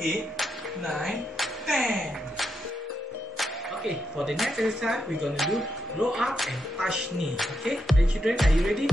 8, nine, ten. Okay, for the next exercise, we're gonna do row up and touch knee. Okay, hey children, are you ready?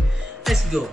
Let's go.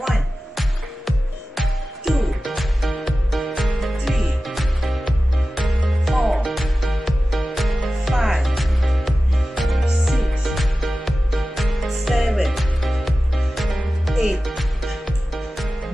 One, two, three, four, five, six, seven, eight,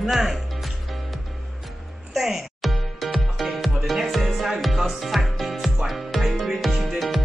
nine ten. Okay, for the next exercise, we call side hip squat. Are you ready, children?